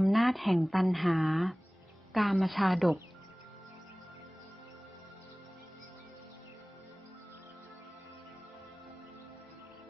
อำนาจแห่งตันหา กามชาดก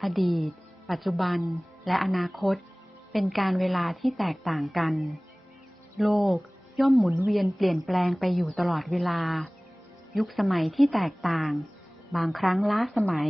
อดีต ปัจจุบัน และอนาคต เป็นการเวลาที่แตกต่างกัน โลกย่อมหมุนเวียนเปลี่ยนแปลงไปอยู่ตลอดเวลา ยุคสมัยที่แตกต่าง บางครั้งล้าสมัย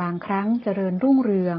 บางครั้งเจริญรุ่งเรือง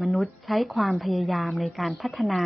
มนุษย์ใช้ความพยายามในการพัฒนา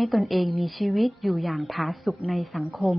ให้ตนเองมีชีวิตอยู่อย่างผาสุกในสังคม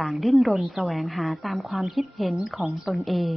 ต่างดิ้นรนแสวงหาตามความคิดเห็นของตนเอง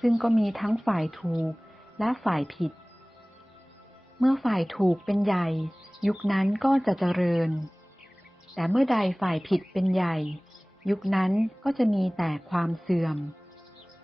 ซึ่งก็มีทั้งฝ่ายถูกและฝ่ายผิด เมื่อฝ่ายถูกเป็นใหญ่ ยุคนั้นก็จะเจริญ แต่เมื่อใดฝ่ายผิดเป็นใหญ่ ยุคนั้นก็จะมีแต่ความเสื่อม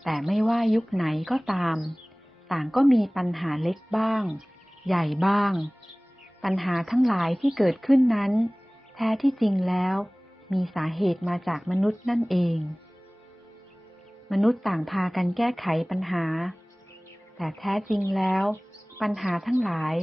แต่ไม่ว่ายุคไหนก็ตาม ต่างก็มีปัญหาเล็กบ้าง ใหญ่บ้าง ปัญหาทั้งหลายที่เกิดขึ้นนั้น แท้ที่จริงแล้ว มีสาเหตุมาจากมนุษย์นั่นเอง มนุษย์ต่างพากันแก้ไขปัญหา แต่แท้จริงแล้ว ปัญหาทั้งหลาย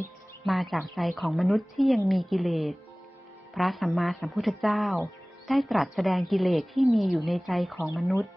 มาจากใจของมนุษย์ที่ยังมีกิเลส พระสัมมาสัมพุทธเจ้าได้ตรัสแสดงกิเลสที่มีอยู่ในใจของมนุษย์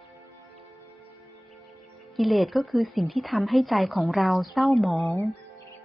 กิเลสก็คือสิ่งที่ทำให้ใจของเราเศร้าหมอง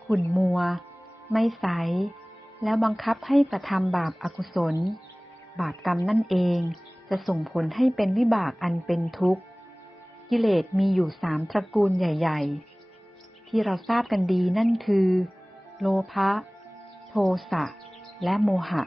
ขุ่นมัว ไม่ใส แล้วบังคับให้กระทำบาปอากุศล บาปกรรมนั่นเองจะส่งผลให้เป็นวิบากอันเป็นทุกข์ กิเลสมีอยู่สามตระกูลใหญ่ ๆ ที่เราทราบกันดีนั่นคือ โลภะ โทสะ และโมหะ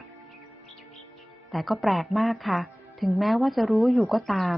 แต่ก็แปลกมากค่ะ ถึงแม้ว่าจะรู้อยู่ก็ตาม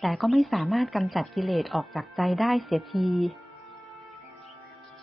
แต่ก็ไม่สามารถกำจัดกิเลสออกจากใจได้เสียที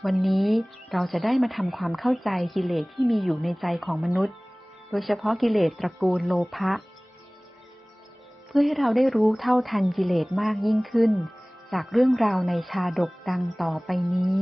วันนี้เราจะได้มาทำความเข้าใจกิเลสที่มีอยู่ในใจของมนุษย์ โดยเฉพาะกิเลสตระกูลโลภะ เพื่อให้เราได้รู้เท่าทันกิเลสมากยิ่งขึ้น จากเรื่องราวในชาดกดังต่อไปนี้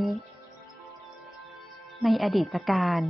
ในอดีตการ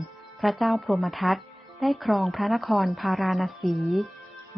พระเจ้าพรหมทัตได้ครองพระนครพาราณสี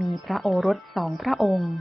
มีพระโอรสสองพระองค์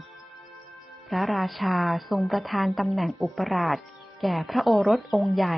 พระราชาทรงประทานตำแหน่งอุปราช แก่พระโอรสองค์ใหญ่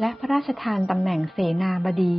และพระราชทานตำแหน่งเสนาบดี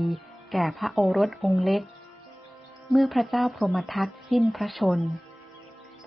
แก่พระโอรสองค์เล็ก เมื่อพระเจ้าพรหมทัตสิ้นพระชน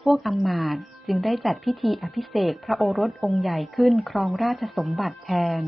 พวกอมาตจึงได้จัดพิธีอภิเษกพระโอรสองค์ใหญ่ขึ้นครองราชสมบัติแทน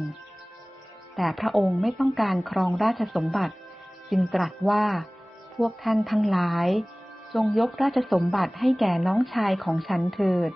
แต่พระองค์ไม่ต้องการครองราชสมบัติ จึงตรัสว่า พวกท่านทั้งหลาย จงยกราชสมบัติให้แก่น้องชายของฉันเถิด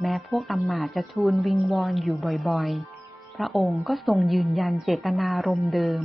แม้พวกอมาตจะทูลวิงวอนอยู่บ่อยๆ พระองค์ก็ทรงยืนยันเจตนารมณ์เดิม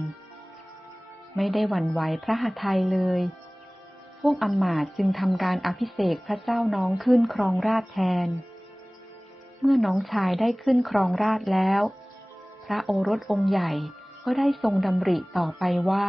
ไม่ได้หวั่นไหวพระหัตถ์เลย พวกอมาตจึงทำการอภิเษกพระเจ้าน้องขึ้นครองราชแทน เมื่อน้องชายได้ขึ้นครองราชแล้ว พระโอรสองค์ใหญ่ก็ได้ทรงดำริต่อไปว่า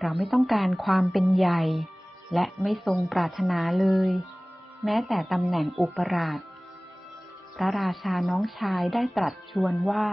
เราไม่ต้องการความเป็นใหญ่ และไม่ทรงปรารถนาเลย แม้แต่ตำแหน่งอุปราช พระราชาน้องชายได้ตรัสชวนว่า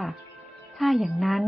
ถ้าอย่างนั้น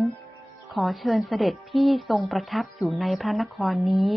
ขอเชิญเสด็จพี่ทรงประทับอยู่ในพระนครนี้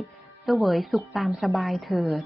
เสวยสุขตามสบายเถิด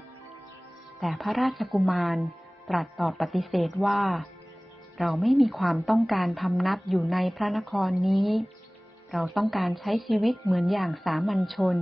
แต่พระราชกุมารตรัสตอบปฏิเสธว่า เราไม่มีความต้องการพำนับอยู่ในพระนครนี้ เราต้องการใช้ชีวิตเหมือนอย่างสามัญชน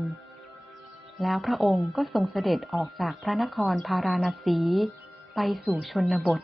แล้วพระองค์ก็ทรงเสด็จออกจากพระนครพาราณสีไปสู่ชนบท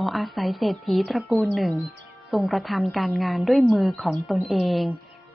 ออาศัยเศรษฐีตระกูลหนึ่ง ทรงกระทำการงานด้วยมือของตนเอง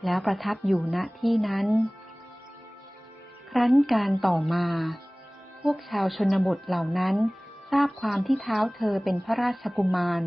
แล้วประทับอยู่ณที่นั้น ครั้นการต่อมา พวกชาวชนบทเหล่านั้น ทราบความที่เท้าเธอเป็นพระราชกุมาร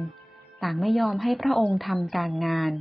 ต่างไม่ยอมให้พระองค์ทำการงาน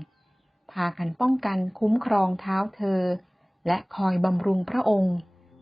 พากันป้องกันคุ้มครองเท้าเธอ และคอยบำรุงพระองค์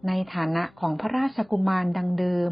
ในฐานะของพระราชกุมารดังเดิม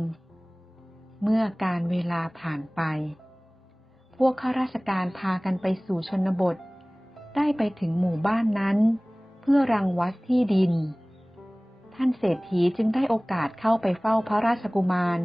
เมื่อการเวลาผ่านไป วกข้าราชการพากันไปสู่ชนบท ได้ไปถึงหมู่บ้านนั้น เพื่อรังวัดที่ดิน ท่านเศรษฐีจึงได้โอกาสเข้าไปเฝ้าพระราชกุมาร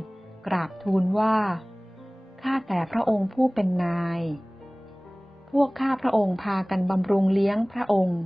กราบทูลว่า ข้าแต่พระองค์ผู้เป็นนาย พวกข้าพระองค์พากันบำรุงเลี้ยงพระองค์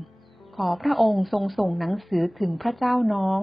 ขอพระองค์ทรงส่งหนังสือถึงพระเจ้าน้อง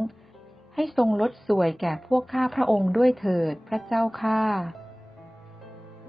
ให้ทรงลดสวยแก่พวกข้าพระองค์ด้วยเถิดพระเจ้าข้า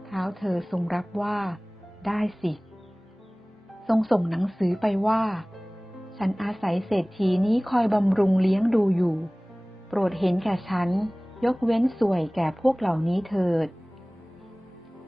เท้าเธอทรงรับว่า ได้สิ ทรงส่งหนังสือไปว่าฉฉันอาศัยเศรษฐีนี้คอยบำรุงเลี้ยงดูอยู่ โปรดเห็นแก่ฉัน ยกเว้นสวยแก่พวกเหล่านี้เถิด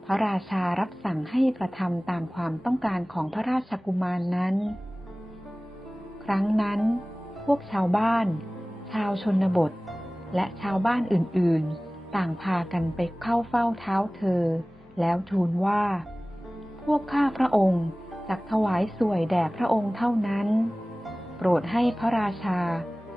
พระราชารับสั่งให้กระทำตามความต้องการของพระราชกุมารนนั้น ครั้งนั้น พวกชาวบ้าน ชาวชนบท และชาวบ้านอื่น ๆต่างพากันไปเข้าเฝ้าเท้าเธอ แล้วทูลว่า พวกข้าพระองค์จักถวายสวยแด่พระองค์เท่านั้น โปรดให้พระราชา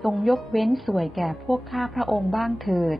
ทรงยกเว้นสวยแก่พวกข้าพระองค์บ้างเถิด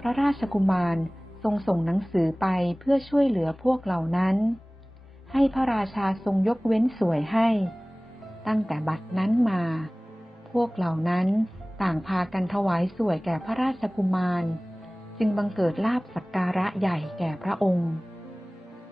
พระราชกุมารทรงส่งหนังสือไปเพื่อช่วยเหลือพวกเหล่านั้น ให้พระราชาทรงยกเว้นสวยให้ ตั้งแต่บัดนั้นมา พวกเหล่านั้นต่างพากันถวายสวยแก่พระราชกุมาร จึงบังเกิดลาบสักการะใหญ่แก่พระองค์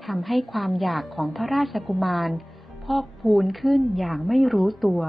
ทำให้ความอยากของพระราชกุมาร พอกพูนขึ้นอย่างไม่รู้ตัว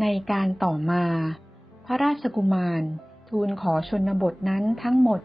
ในการต่อมา พระราชกุมารทูลขอชนบทนั้นทั้งหมด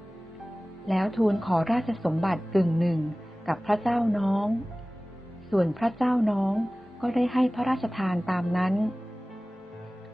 แล้วทูลขอราชสมบัติกึ่งหนึ่งกับพระเจ้าน้อง ส่วนพระเจ้าน้องก็ได้ให้พระราชทานตามนั้น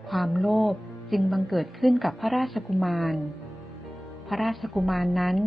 ความโลภจึงบังเกิดขึ้นกับพระราชกุมาร พระราชกุมารนั้น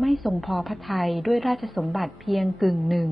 ไม่ทรงพอพระทัยด้วยราชสมบัติเพียงกึ่งหนึ่ง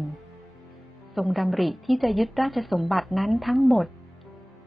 ทรงดำริที่จะยึดราชสมบัตินั้นทั้งหมด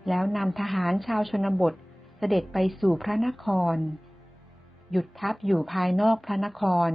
แล้วนำทหารชาวชนบทเสด็จไปสู่พระนคร หยุดทัพอยู่ภายนอกพระนคร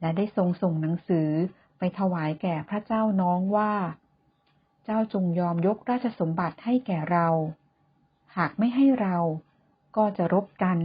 และได้ทรงส่งหนังสือไปถวายแก่พระเจ้าน้องว่า เจ้าจงยอมยกราชสมบัติให้แก่เรา หากไม่ให้เราก็จะรบกัน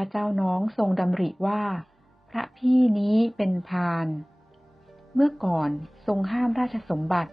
ระเจ้าน้องทรงดำริว่า พระพี่นี้เป็นพาน เมื่อก่อนทรงห้ามราชสมบัติ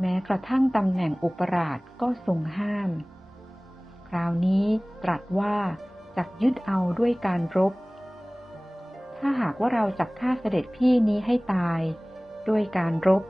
แม้กระทั่งตำแหน่งอุปราชก็ทรงห้าม คราวนี้ตรัสว่าจักยึดเอาด้วยการรบ ถ้าหากว่าเราจักฆ่าเสด็จพี่นี้ให้ตาย ด้วยการรบ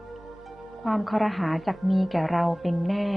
ความครหาจักมีแก่เราเป็นแน่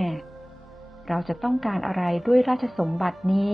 เราจะต้องการอะไรด้วยราชสมบัตินี้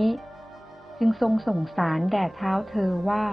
จึงทรงส่งสารแด่เท้าเธอว่า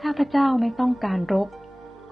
ข้าพเจ้าไม่ต้องการรบ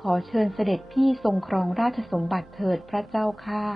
ขอเชิญเสด็จพี่ทรงครองราชสมบัติเถิดพระเจ้าข้า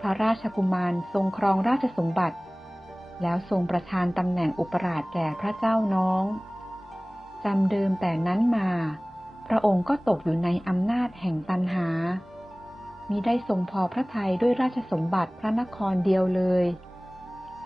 พระราชกุมารทรงครองราชสมบัติ แล้วทรงประทานตำแหน่งอุปราชแก่พระเจ้าน้อง จำเดิมแต่นั้นมา พระองค์ก็ตกอยู่ในอำนาจแห่งตันหามิได้ทรงพอพระทัยด้วยราชสมบัติพระนครเดียวเลย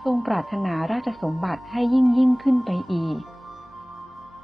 ทรงปรารถนาราชสมบัติให้ยิ่งยิ่งขึ้นไปอีก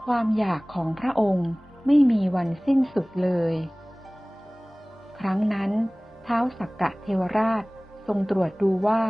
ความอยากของพระองค์ไม่มีวันสิ้นสุดเลย ครั้งนั้นเท้าสักกะเทวราชทรงตรวจดูว่า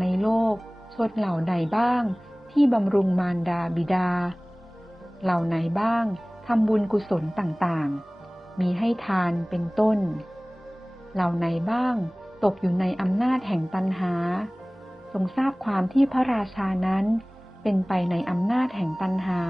ในโลกชนเหล่าใดบ้างที่บำรุงมารดาบิดา เหล่าไหนบ้างทำบุญกุศลต่างๆ มีให้ทานเป็นต้น เหล่าไหนบ้างตกอยู่ในอำนาจแห่งตันหา งทราบความที่พระราชานั้น เป็นไปในอำนาจแห่งตันหา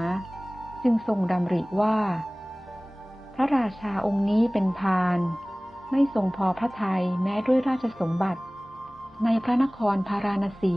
จึงทรงดำริว่า พระราชาองค์นี้เป็นพาน ไม่ทรงพอพระทัยแม้ด้วยราชสมบัติ ในพระนครพาราณสี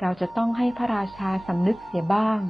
เราจะต้องให้พระราชาสำนึกเสียบ้าง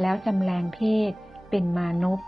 แล้วจำแรงเพศเป็นมานพ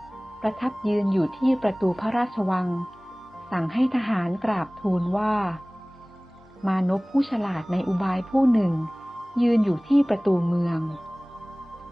ประทับยืนอยู่ที่ประตูพระราชวัง สั่งให้ทหารกราบทูลว่า มานพผู้ฉลาดในอุบายผู้หนึ่ง ยืนอยู่ที่ประตูเมือง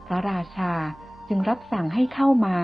พระราชาจึงรับสั่งให้เข้ามา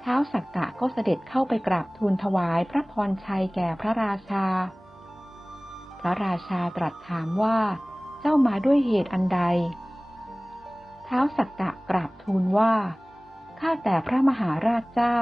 เท้าสักกะก็เสด็จเข้าไปกราบทูลถวายพระพรชัยแก่พระราชา พระราชาตรัสถามว่า เจ้ามาด้วยเหตุอันใดเท้าสักกะกราบทูลว่า ข้าแต่พระมหาราชเจ้า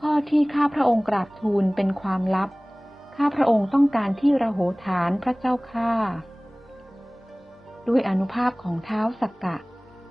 ข้อที่ข้าพระองค์กราบทูลเป็นความลับ ข้าพระองค์ต้องการที่ระโหฐานพระเจ้าข้าด้วยอนุภาพของเท้าสักกะ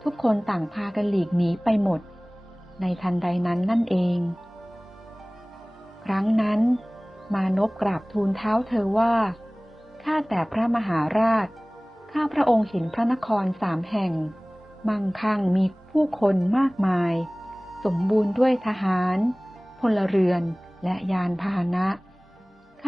ทุกคนต่างพากันหลีกหนีไปหมด ในทันใดนั้นนั่นเอง ครั้งนั้น มานพกราบทูลเท้าเธอว่า ข้าแต่พระมหาราช ข้าพระองค์เห็นพระนครสามแห่ง มั่งคั่งมีผู้คนมากมาย สมบูรณ์ด้วยทหาร พลเรือนและยานพาหนะ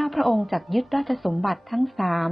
ข้าพระองค์จักยึดราชสมบัติทั้งสาม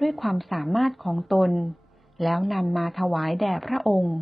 ด้วยความสามารถของตน แล้วนำมาถวายแด่พระองค์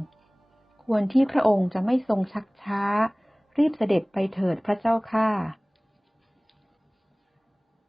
ควรที่พระองค์จะไม่ทรงชักช้า รีบเสด็จไปเถิดพระเจ้าข้า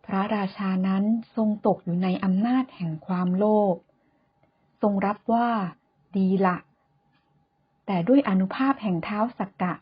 พระราชานั้นทรงตกอยู่ในอำนาจแห่งความโลภ ทรงรับว่าดีละ แต่ด้วยอนุภาพแห่งเท้าสักกะ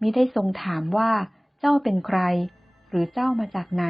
มิได้ทรงถามว่าเจ้าเป็นใคร หรือเจ้ามาจากไหน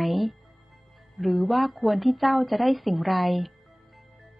หรือว่าควรที่เจ้าจะได้สิ่งไร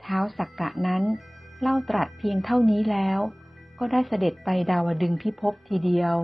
เท้าสักกะนั้นเล่าตรัสเพียงเท่านี้แล้ว ก็ได้เสด็จไปดาวดึงพิภพทีเดียว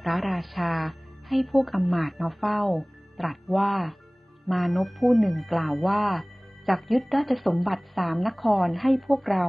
พระราชาให้พวกอำมาตย์มาเฝ้า ตรัสว่ามานพผู้หนึ่งกล่าวว่าจากยึดราชสมบัติสามนครให้พวกเรา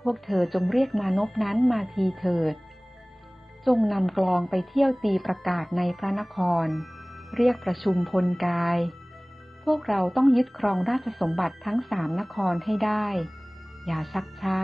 พวกเธอจงเรียกมานพนั้นมาทีเถิด จงนำกลองไปเที่ยวตีประกาศในพระนคร เรียกประชุมพลกาย พวกเราต้องยึดครองราชสมบัติทั้งสามนครให้ได้ อย่าชักช้า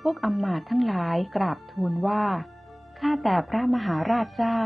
พวกอำมาตย์ทั้งหลายกราบทูลว่า ข้าแต่พระมหาราชเจ้า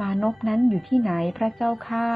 มานพนั้นอยู่ที่ไหนพระเจ้าข้า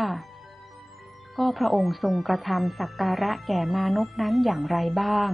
ก็พระองค์ทรงกระทำสักการะแก่มานพนั้นอย่างไรบ้าง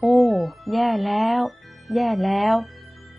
โอ้ แย่แล้ว แย่แล้ว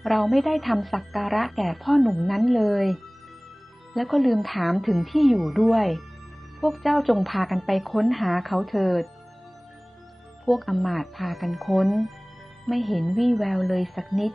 เราไม่ได้ทำสักการะแก่พ่อหนุ่มนั้นเลย แล้วก็ลืมถามถึงที่อยู่ด้วย พวกเจ้าจงพากันไปค้นหาเขาเถิด พวกอมาตพากันค้น ไม่เห็นวี่แววเลยสักนิด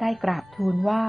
ได้กราบทูลว่า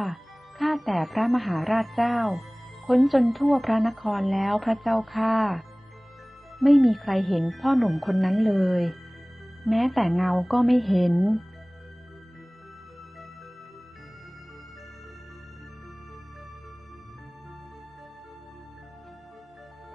ข้าแต่พระมหาราชเจ้า ค้นจนทั่วพระนครแล้วพระเจ้าข้า ไม่มีใครเห็นพ่อหนุ่มคนนั้นเลย แม้แต่เงาก็ไม่เห็น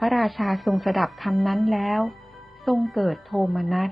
ระราชาทรงสดับคำนั้นแล้ว ทรงเกิดโทมนัส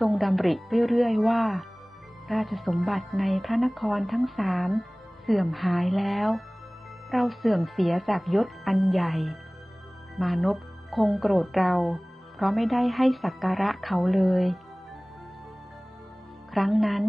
ทรงดำริเรื่อยๆว่า ราชสมบัติในพระนครทั้งสามเสื่อมหายแล้ว เราเสื่อมเสียจากยศอันใหญ่ มานพคงโกรธเรา เพราะไม่ได้ให้สักการะเขาเลย ครั้งนั้น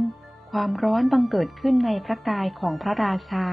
ความร้อนบังเกิดขึ้นในพระกายของพระราชา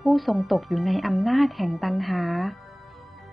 ผู้ทรงตกอยู่ในอำนาจแห่งตันหา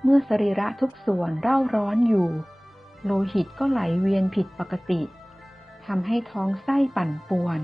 เมื่อสรีระทุกส่วนเร่าร้อนอยู่ โลหิตก็ไหลเวียนผิดปกติทำให้ท้องไส้ปั่นป่วน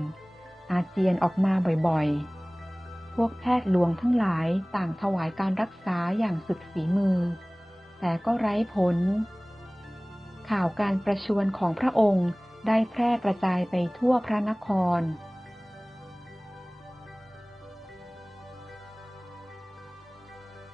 อาเจียนออกมาบ่อยๆ พวกแพทย์หลวงทั้งหลายต่างถวายการรักษาอย่างสุดฝีมือ แต่ก็ไร้ผล ข่าวการประชวรของพระองค์ได้แพร่กระจายไปทั่วพระนคร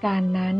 การนั้น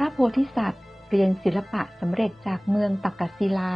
พระโพธิสัตว์เรียนศิลปะสำเร็จจากเมืองตักกศิลา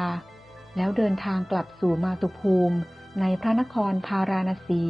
แล้วเดินทางกลับสู่มาตุภูมิในพระนครพาราณสี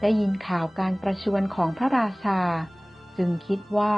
ได้ยินข่าวการประชวรของพระราชา จึงคิดว่า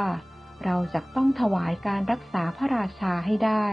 เราจะต้องถวายการรักษาพระราชาให้ได้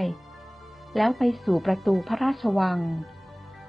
แล้วไปสู่ประตูพระราชวัง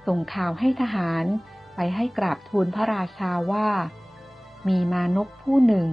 ส่งข่าวให้ทหารไปให้กราบทูลพระราชาว่า มีมานพผู้หนึ่ง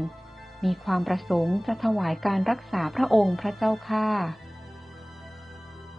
มีความประสงค์จะถวายการรักษาพระองค์พระเจ้าข้า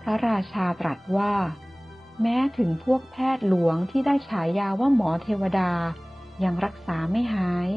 พระราชาตรัสว่า แม้ถึงพวกแพทย์หลวงที่ได้ฉายาว่าหมอเทวดา ยังรักษาไม่หาย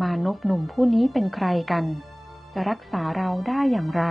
มานพหนุ่มผู้นี้เป็นใครกัน จะรักษาเราได้อย่างไร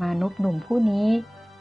มานพหนุ่มผู้นี้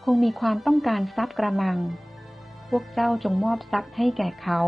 คงมีความต้องการทรัพย์กระมัง พวกเจ้าจงมอบทรัพย์ให้แก่เขา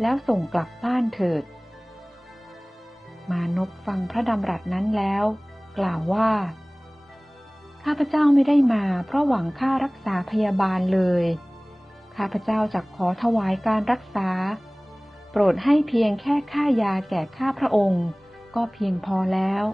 แล้วส่งกลับบ้านเถิด มานพฟังพระดำรัสนั้นแล้ว กล่าวว่า ข้าพเจ้าไม่ได้มาเพราะหวังค่ารักษาพยาบาลเลย ข้าพเจ้าจะขอถวายการรักษา โปรดให้เพียงแค่ค่ายาแก่ข้าพระองค์ ก็เพียงพอแล้ว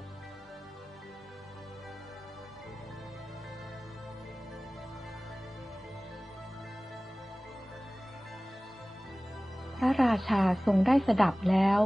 พระราชาทรงได้สดับแล้ว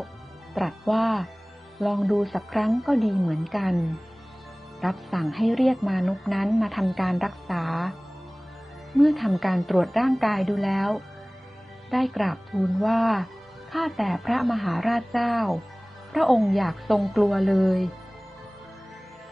ตรัสว่า ลองดูสักครั้งก็ดีเหมือนกัน รับสั่งให้เรียกมานพนั้นมาทำการรักษา เมื่อทำการตรวจร่างกายดูแล้ว ได้กราบทูลว่า ข้าแต่พระมหาราชเจ้า พระองค์อยากทรงกลัวเลย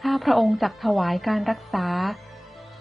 ข้าพระองค์จักถวายการรักษา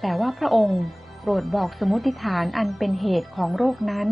แต่ว่าพระองค์โปรดบอกสมมติฐานอันเป็นเหตุของโรคนั้น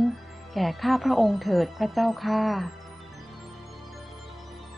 แก่ข้าพระองค์เถิดพระเจ้าข้า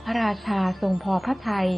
ระราชาทรงพอพระทัย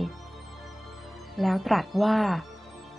แล้วตรัสว่า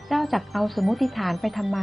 เจ้าจักเอาสมมติฐานไปทำไม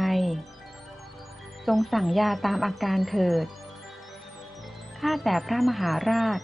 ทรงสั่งยาตามอาการเถิด ข้าแต่พระมหาราช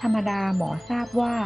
ธรรมดาหมอทราบว่า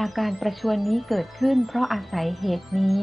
อาการประชวนนี้เกิดขึ้นเพราะอาศัยเหตุนี้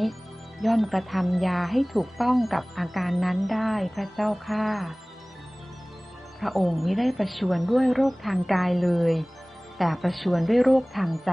ย่อมกระทำยาให้ถูกต้องกับอาการนั้นได้พระเจ้าข้าพระองค์ไม่ได้ประชวนด้วยโรคทางกายเลย แต่ประชวนด้วยโรคทางใจ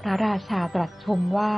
พระราชาตรัสชมว่า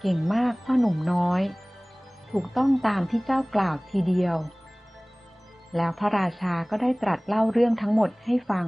เก่งมากพ่อหนุ่มน้อย ถูกต้องตามที่เจ้ากล่าวทีเดียว แล้วพระราชาก็ได้ตรัสเล่าเรื่องทั้งหมดให้ฟัง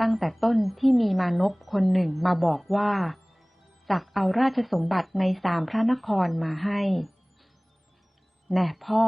ตั้งแต่ต้นที่มีมานพคนหนึ่งมาบอกว่าจักเอาราชสมบัติในสามพระนครมาให้ แน่พ่อ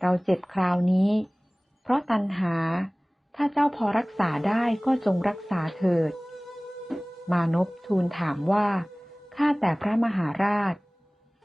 เราเจ็บคราวนี้ เพราะตันหา ถ้าเจ้าพอรักษาได้ก็จงรักษาเถิด มานพทูลถามว่า ข้าแต่พระมหาราช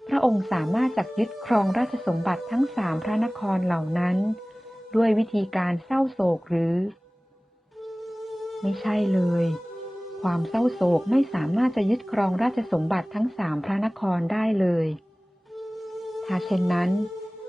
พระองค์สามารถจักยึดครองราชสมบัติทั้งสามพระนครเหล่านั้น ด้วยวิธีการเศร้าโศกหรือ ไม่ใช่เลย ความเศร้าโศกไม่สามารถจะยึดครองราชสมบัติทั้งสามพระนครได้เลย ถ้าเช่นนั้น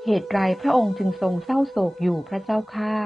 เหตุไรพระองค์จึงทรงเศร้าโศกอยู่พระเจ้าข้า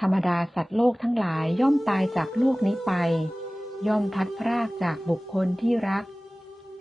ธรรมดาสัตว์โลกทั้งหลายย่อมตายจากโลกนี้ไป ย่อมพัดพรากจากบุคคลที่รัก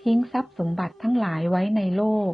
ทิ้งทรัพย์สมบัติทั้งหลายไว้ในโลก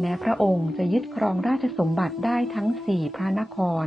แม้พระองค์จะยึดครองราชสมบัติได้ทั้งสี่พระนคร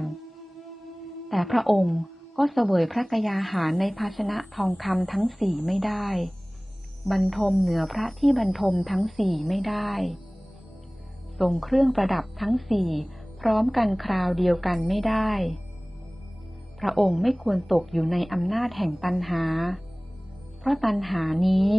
แต่พระองค์ก็เสวยพระกยาหารในภาชนะทองคำทั้งสี่ไม่ได้ บรรทมเหนือพระที่บรรทมทั้งสี่ไม่ได้ทรงเครื่องประดับทั้งสี่พร้อมกันคราวเดียวกันไม่ได้ พระองค์ไม่ควรตกอยู่ในอำนาจแห่งตันหา เพราะตันหานี้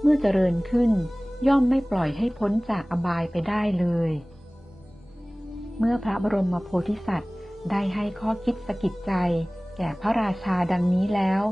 เมื่อเจริญขึ้นย่อมไม่ปล่อยให้พ้นจากอบายไปได้เลย เมื่อพระบรมโพธิสัตว์ได้ให้ข้อคิดสกิดใจ แก่พระราชาดังนี้แล้ว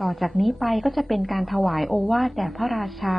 ต่อจากนี้ไปก็จะเป็นการถวายโอวาทแด่พระราชา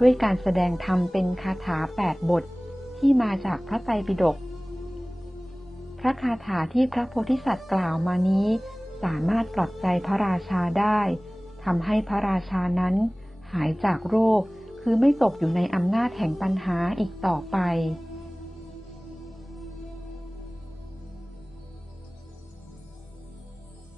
ด้วยการแสดงธรรมเป็นคาถาแปดบท ที่มาจากพระไตรปิฎก พระคาถาที่พระโพธิสัตว์กล่าวมานี้ สามารถปลอบใจพระราชาได้ทำให้พระราชานั้น หายจากโรค คือไม่ตกอยู่ในอำนาจแห่งปัญหาอีกต่อไป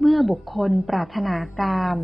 เมื่อบุคคลปรารถนากาม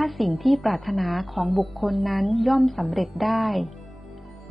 ถ้าสิ่งที่ปรารถนาของบุคคลนั้นย่อมสำเร็จได้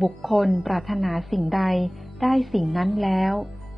บุคคลปรารถนาสิ่งใดได้สิ่งนั้นแล้ว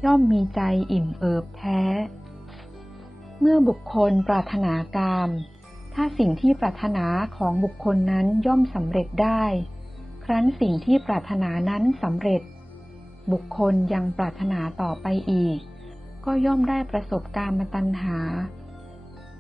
ย่อมมีใจอิ่มเอิบแท้ เมื่อบุคคลปรารถนากาม ถ้าสิ่งที่ปรารถนาของบุคคลนั้นย่อมสำเร็จได้ ครั้นสิ่งที่ปรารถนานั้นสำเร็จ บุคคลยังปรารถนาต่อไปอีก ก็ย่อมได้ประสบการมตัญหา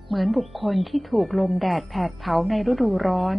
เหมือนบุคคลที่ถูกลมแดดแผดเผาในฤดูร้อน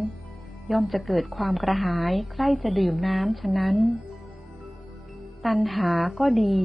ย่อมจะเกิดความกระหายใกล้จะดื่มน้ำฉะนั้น ตัณหาก็ดี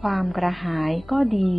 ความกระหายก็ดี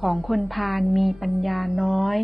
ของคนพาลมีปัญญาน้อย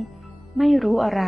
ไม่รู้อะไร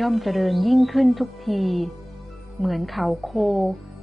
ย่อมเจริญยิ่งขึ้นทุกที เหมือนเขาโค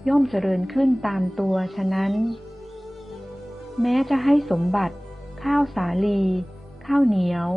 ย่อมเจริญขึ้นตามตัวฉะนั้น แม้จะให้สมบัติ ข้าวสาลี ข้าวเหนียว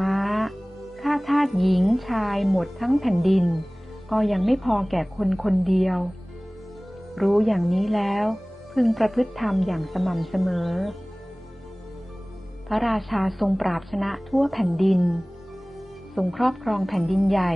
ม้า ข้าทาสหญิงชายหมดทั้งแผ่นดิน ก็ยังไม่พอแก่คนคนเดียว รู้อย่างนี้แล้วพึงประพฤติธรรมอย่างสม่ำเสมอ พระราชาทรงปราบชนะทั่วแผ่นดิน ทรงครอบครองแผ่นดินใหญ่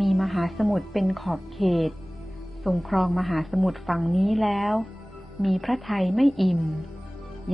มีมหาสมุทรเป็นขอบเขต ทรงครองมหาสมุทรฝั่งนี้แล้ว มีพระทัยไม่อิ่ม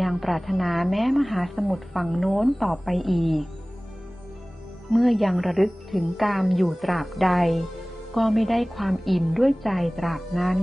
ยังปรารถนาแม้มหาสมุทรฝั่งโน้นต่อไปอีก เมื่อยังระลึกถึงกามอยู่ตราบใด ก็ไม่ได้ความอิ่มด้วยใจตราบนั้น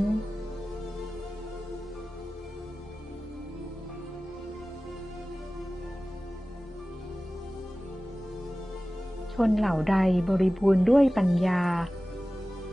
ชนเหล่าใดบริบูรณ์ด้วยปัญญา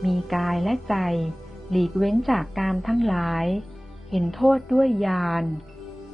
มีกายและใจ หลีกเว้นจากกามทั้งหลาย เห็นโทษด้วยญาณ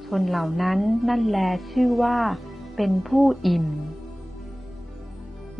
ชนเหล่านั้นนั่นแลชื่อว่าเป็นผู้อิ่ม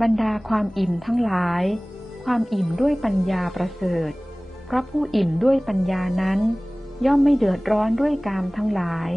บรรดาความอิ่มทั้งหลาย ความอิ่มด้วยปัญญาประเสริฐ เพราะผู้อิ่มด้วยปัญญานั้น ย่อมไม่เดือดร้อนด้วยกามทั้งหลาย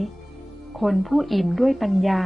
คนผู้อิ่มด้วยปัญญา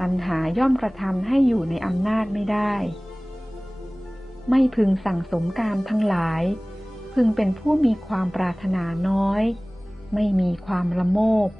ตัณหาย่อมกระทำให้อยู่ในอำนาจไม่ได้ ไม่พึงสั่งสมกามทั้งหลาย พึงเป็นผู้มีความปรารถนาน้อย ไม่มีความละโมบ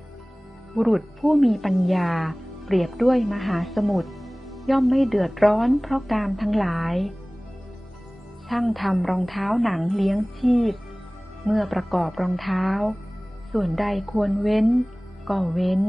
บุรุษผู้มีปัญญา เปรียบด้วยมหาสมุทรย่อมไม่เดือดร้อนเพราะกามทั้งหลาย ช่างทำรองเท้าหนังเลี้ยงชีพ เมื่อประกอบรองเท้า ส่วนใดควรเว้น ก็เว้น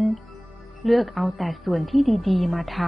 เลือกเอาแต่ส่วนที่ดีๆ มาท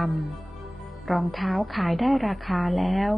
ำรองเท้าขายได้ราคาแล้ว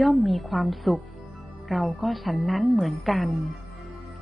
ย่อมมีความสุข เราก็ฉันนั้นเหมือนกัน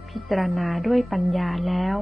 พิจารณาด้วยปัญญาแล้ว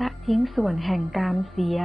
ละทิ้งส่วนแห่งกามเสีย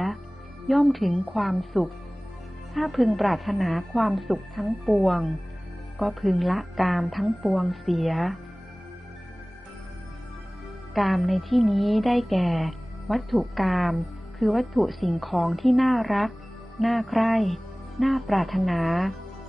ย่อมถึงความสุข ถ้าพึงปรารถนาความสุขทั้งปวง ก็พึงละกามทั้งปวงเสีย กามในที่นี้ได้แก่ วัตถุกาม คือวัตถุสิ่งของที่น่ารัก น่าใคร่ น่าปรารถนา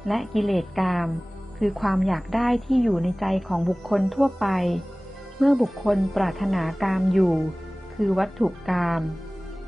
และกิเลสกาม คือความอยากได้ที่อยู่ในใจของบุคคลทั่วไป เมื่อบุคคลปรารถนากามอยู่ คือวัตถุกาม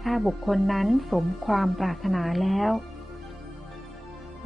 ถ้าบุคคลนั้นสมความปรารถนาแล้ว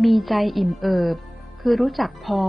มีใจอิ่มเอิบ คือรู้จักพอ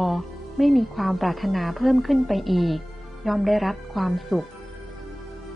ไม่มีความปรารถนาเพิ่มขึ้นไปอีก ย่อมได้รับความสุข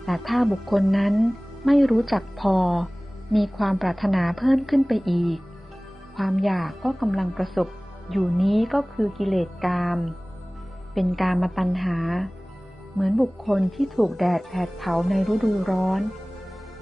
แต่ถ้าบุคคลนั้นไม่รู้จักพอ มีความปรารถนาเพิ่มขึ้นไปอีก ความอยากก็กำลังประสบอยู่นี้ก็คือกิเลสกาม เป็นการมาตัณหา เหมือนบุคคลที่ถูกแดดแผดเผาในฤดูร้อน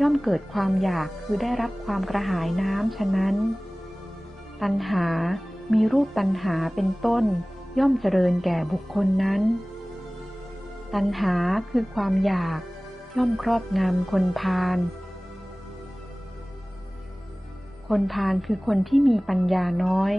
ย่อมเกิดความอยากคือได้รับความกระหายน้ำฉะนั้น ตัณหา มีรูปตัณหาเป็นต้น ย่อมเจริญแก่บุคคลนั้น ตัณหาคือความอยาก ย่อมครอบงำคนพาล คนพาลคือคนที่มีปัญญาน้อย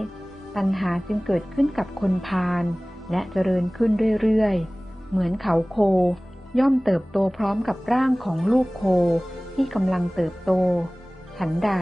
ตัณหาจึงเกิดขึ้นกับคนพาลและเจริญขึ้นเรื่อยๆ เหมือนเขาโค ย่อมเติบโตพร้อมกับร่างของลูกโคที่กำลังเติบโต ฉันใด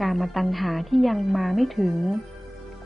การมาตัณหาที่ยังมาไม่ถึง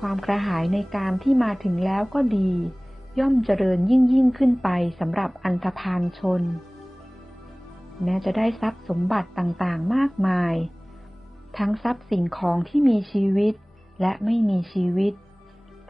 ความกระหายในการที่มาถึงแล้วก็ดี ย่อมเจริญยิ่งยิ่งขึ้นไปสำหรับอันธพาลชน แม้จะได้ทรัพย์สมบัติต่างๆ มากมาย ทั้งทรัพย์สิ่งของที่มีชีวิตและไม่มีชีวิต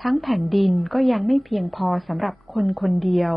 ทั้งแผ่นดินก็ยังไม่เพียงพอสำหรับคนคนเดียว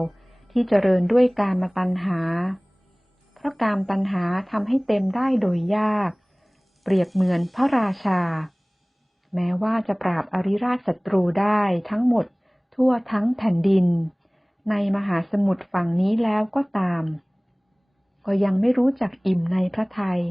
ที่เจริญด้วยการมาตัณหา เพราะการตัณหาทำให้เต็มได้โดยยาก เปรียบเหมือนพระราชา แม้ว่าจะปราบอริราชศัตรูได้ทั้งหมดทั่วทั้งแผ่นดิน ในมหาสมุทรฝั่งนี้แล้วก็ตาม ก็ยังไม่รู้จักอิ่มในพระทัย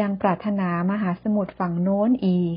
ยังปรารถนามหาสมุทรฝั่งโน้นอีก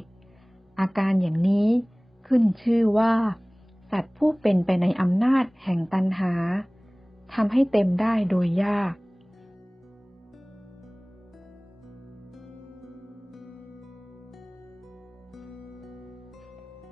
อาการอย่างนี้ขึ้นชื่อว่า สัตว์ผู้เป็นไปในอำนาจแห่งตันหาทำให้เต็มได้โดยยาก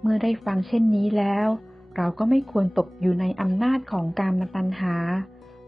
เมื่อได้ฟังเช่นนี้แล้ว เราก็ไม่ควรตกอยู่ในอำนาจของการมตัญหา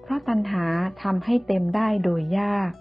ราะตัญหาทำให้เต็มได้โดยยาก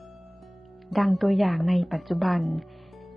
ดังตัวอย่างในปัจจุบัน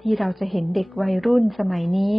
ที่เราจะเห็นเด็กวัยรุ่นสมัยนี้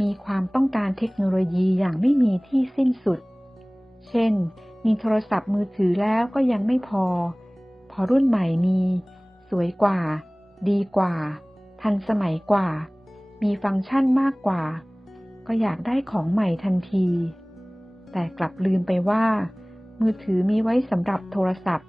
มีความต้องการเทคโนโลยีอย่างไม่มีที่สิ้นสุด เช่น มีโทรศัพท์มือถือแล้วก็ยังไม่พอ พอรุ่นใหม่มี สวยกว่า ดีกว่า ทันสมัยกว่า มีฟังก์ชันมากกว่า ก็อยากได้ของใหม่ทันที แต่กลับลืมไปว่า มือถือมีไว้สำหรับโทรศัพท์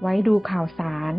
ไว้ดูข่าวสาร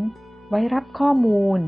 ไว้รับข้อมูล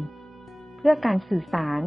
เพื่อการสื่อสาร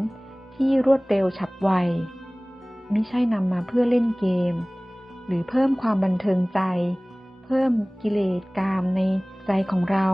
ที่รวดเร็วฉับไวไม่ใช่นำมาเพื่อเล่นเกม หรือเพิ่มความบันเทิงใจ เพิ่มกิเลสกามในใจของเรา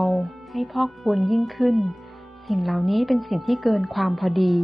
ให้พอกพูนยิ่งขึ้น สิ่งเหล่านี้เป็นสิ่งที่เกินความพอดี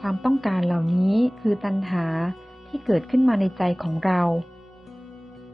ความต้องการเหล่านี้คือตัณหาที่เกิดขึ้นมาในใจของเรา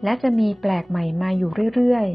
และจะมีแปลกใหม่มาอยู่เรื่อย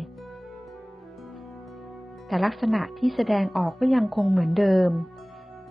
ๆ แต่ลักษณะที่แสดงออกก็ยังคงเหมือนเดิม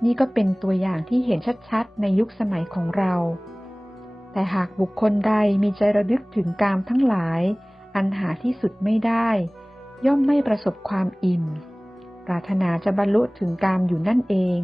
นี่ก็เป็นตัวอย่างที่เห็นชัดๆ ในยุคสมัยของเรา แต่หากบุคคลใดมีใจระลึกถึงกามทั้งหลาย อันหาที่สุดไม่ได้ ย่อมไม่ประสบความอิ่ม ปรารถนาจะบรรลุถึงกามอยู่นั่นเอง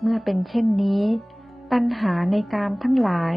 เมื่อเป็นเช่นนี้ ตัณหาในกามทั้งหลาย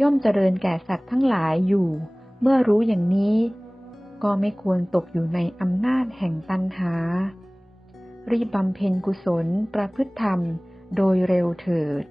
ย่อมเจริญแก่สัตว์ทั้งหลายอยู่ เมื่อรู้อย่างนี้ ก็ไม่ควรตกอยู่ในอำนาจแห่งตัณหา รีบบำเพ็ญกุศลประพฤติธรรมโดยเร็วเถิด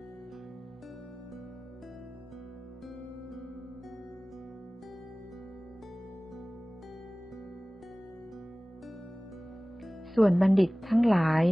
ส่วนบัณฑิตทั้งหลาย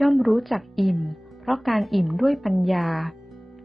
ย่อมรู้จักอิ่ม เพราะการอิ่มด้วยปัญญา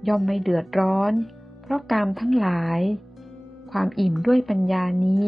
ย่อมไม่เดือดร้อน เพราะกามทั้งหลาย ความอิ่มด้วยปัญญานี้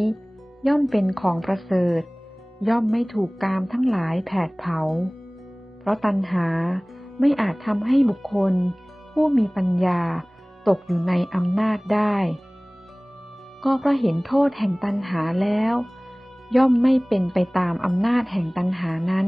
ย่อมเป็นของประเสริฐ ย่อมไม่ถูกกามทั้งหลายแผดเผา เพราะตัณหาไม่อาจทำให้บุคคล ผู้มีปัญญาตกอยู่ในอำนาจได้ ก็เพราะเห็นโทษแห่งตัณหาแล้ว ย่อมไม่เป็นไปตามอำนาจแห่งตัณหานั้น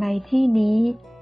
ในที่นี้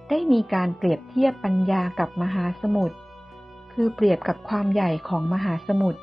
ได้มีการเปรียบเทียบปัญญากับมหาสมุทร คือเปรียบกับความใหญ่ของมหาสมุทร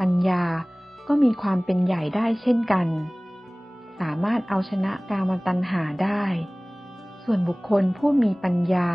ปัญญาก็มีความเป็นใหญ่ได้เช่นกัน สามารถเอาชนะกามตัณหาได้ ส่วนบุคคลผู้มีปัญญา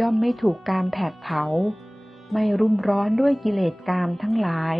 ย่อมไม่ถูกกามแผดเผา ไม่รุ่มร้อนด้วยกิเลสกามทั้งหลาย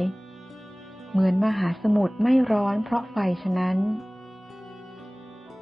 เหมือนมหาสมุทรไม่ร้อนเพราะไฟฉะนั้น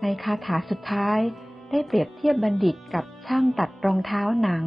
ในคาถาสุดท้ายได้เปรียบเทียบบัณฑิตกับช่างตัดรองเท้าหนัง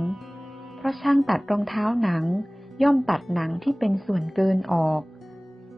เพราะช่างตัดรองเท้าหนัง ย่อมตัดหนังที่เป็นส่วนเกินออก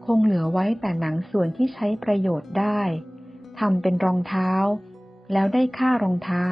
คงเหลือไว้แต่หนังส่วนที่ใช้ประโยชน์ได้ทำเป็นรองเท้า แล้วได้ค่ารองเท้า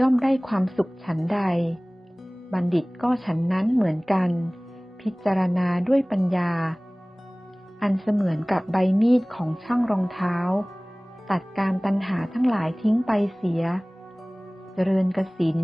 ย่อมได้ความสุขฉันใด บัณฑิตก็ฉันนั้นเหมือนกัน พิจารณาด้วยปัญญา อันเสมือนกับใบมีดของช่างรองเท้า ตัดการตัณหาทั้งหลายทิ้งไปเสีย เจริญกสิน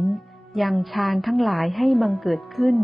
ยังฌานทั้งหลายให้บังเกิดขึ้น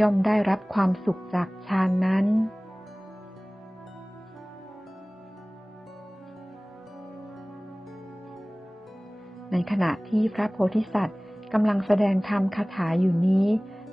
ย่อมได้รับความสุขจากฌานนั้น ในขณะที่พระโพธิสัตว์กำลังแสดงธรรมคาถาอยู่นี้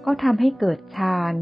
ก็ทำให้เกิดฌาน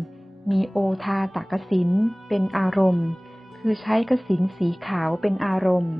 มีโอทาตกสินเป็นอารมณ์ คือใช้กสินสีขาวเป็นอารมณ์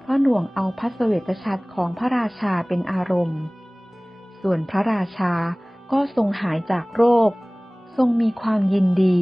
เพราะหน่วงเอาพระเสวตฉัตรของพระราชาเป็นอารมณ์ ส่วนพระราชา ก็ทรงหายจากโรค ทรงมีความยินดี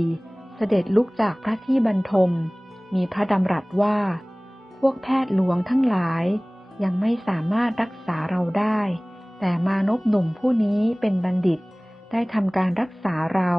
เสด็จลุกจากพระที่บรรทม มีพระดำรัสว่า พวกแพทย์หลวงทั้งหลาย ยังไม่สามารถรักษาเราได้ แต่มานพหนุ่มผู้นี้เป็นบัณฑิต ได้ทำการรักษาเรา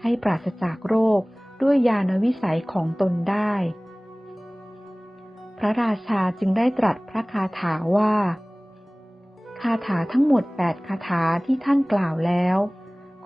ให้ปราศจากโรคด้วยญาณวิสัยของตนได้ พระราชาจึงได้ตรัสพระคาถาว่า คาถาทั้งหมดแปดคาถาที่ท่านกล่าวแล้ว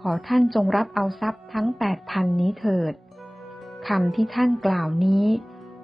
ขอท่านจงรับเอาทรัพย์ทั้งแปดพันนี้เถิดคำที่ท่านกล่าวนี้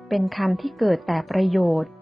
เป็นคำที่เกิดแต่ประโยชน์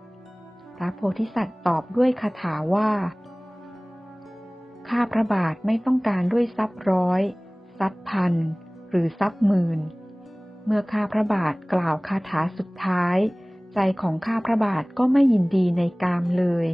พระโพธิสัตว์ตอบด้วยคาถาว่าข้าพระบาทไม่ต้องการด้วยทรัพย์ร้อยทรัพย์พันหรือทรัพย์หมื่น เมื่อข้าพระบาทกล่าวคาถาสุดท้าย ใจของข้าพระบาทก็ไม่ยินดีในกามเลย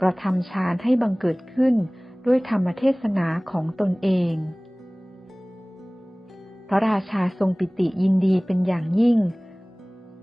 กระทำฌานให้บังเกิดขึ้นด้วยธรรมเทศนาของตนเอง พระราชาทรงปิติยินดีเป็นอย่างยิ่ง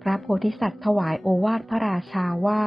พระโพธิสัตว์ถวายโอวาทพระราชาว่า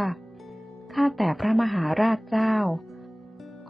ข้าแต่พระมหาราชเจ้า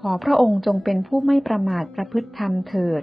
ขอพระองค์จงเป็นผู้ไม่ประมาทประพฤติธรรมเถิด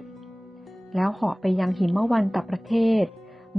แล้วเหาะไปยังหิมวันตประเทศ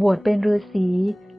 บวชเป็นฤาษี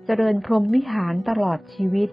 เจริญพรหมวิหารตลอดชีวิต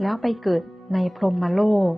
แล้วไปเกิดในพรหมโลก